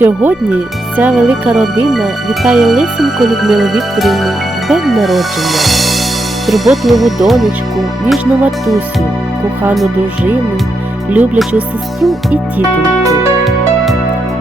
Сьогодні ця велика родина вітає лисеньку Людмилу Вікторівну з днем народження, турботливу донечку, ніжну матусю, кохану дружину, люблячу сестру і тітоньку.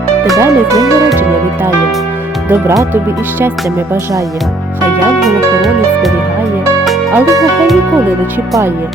Тебе з днем народження вітає, добра тобі і щастя ми бажає, хай янгол охоронець зберігає, але нехай ніколи не чіпає.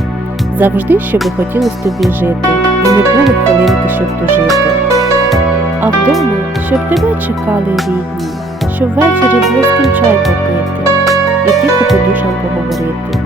Завжди, щоби хотілось тобі жити, і не було хвилинки, щоб тужити. А вдома, щоб тебе чекали рідні, щоб ввечері було чай попити і тихо по душам поговорити.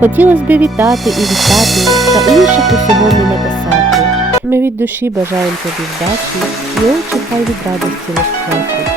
Хотілося би вітати і вітати, та інших усього не написати. Ми від душі бажаємо тобі вдачі, і очі хай від радості розплачуть.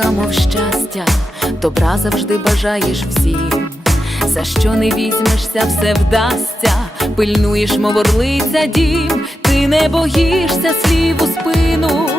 Легка, мов щастя, добра завжди бажаєш всім. За що не візьмешся, все вдасться, пильнуєш, мов орлиця дім, ти не боїшся слів у спину,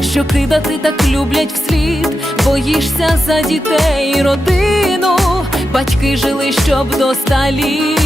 що кидати так люблять вслід, боїшся за дітей і родину, батьки жили, щоб до ста літ.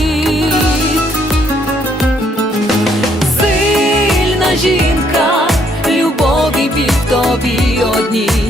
Сильна жінка, любові біль тобі одній,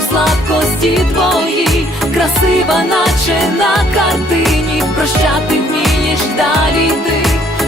в слабкості твоїй, красива, наче на картині, прощати вмієш далі ти,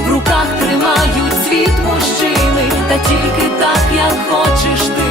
в руках тримають світ мужчини, та тільки так, як хочеш ти.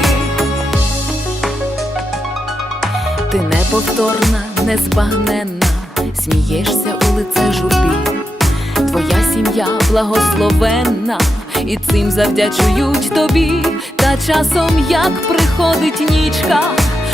Ти неповторна, незбагненна, смієшся у лице журбі. Твоя сім'я благословенна, і цим завдячують тобі. Та часом, як приходить нічка,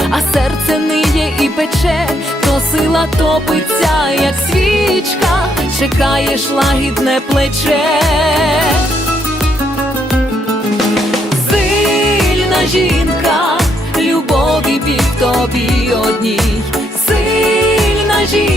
а серце ниє і пече, то сила топиться, як свічка, чекаєш лагідне плече. Сильна жінка, любові в тобі одній, сильна жінка,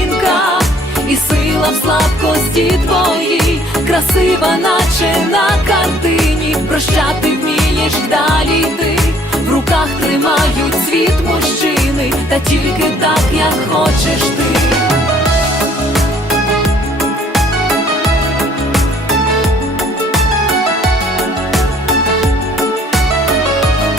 сила в слабкості твоїй, красива, наче на картині, прощати вмієш далі ти, в руках тримають світ мужчини, та тільки так, як хочеш ти.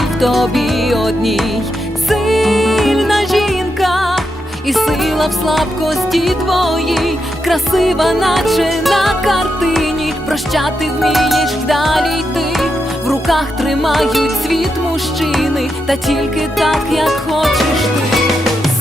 В тобі одній, сильна жінка, і сила в слабкості твоїй, красива, наче на картині, прощати вмієш далі йти, в руках тримають світ мужчини, та тільки так, як хочеш ти.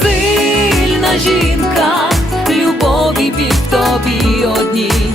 Сильна жінка, любові в тобі одній,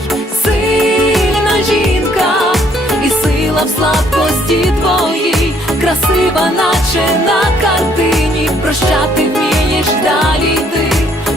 красива, наче на картині, прощати вмієш далі йти,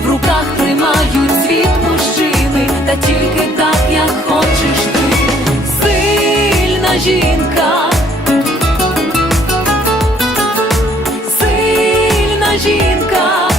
в руках тримають світ мужчини, та тільки так, як хочеш ти, сильна жінка. Сильна жінка,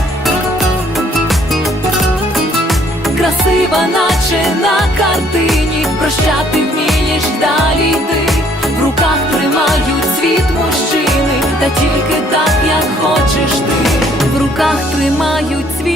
красива, наче на картині, прощати вмієш далі йти,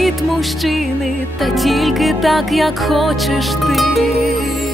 світ мужчини, та тільки так, як хочеш ти.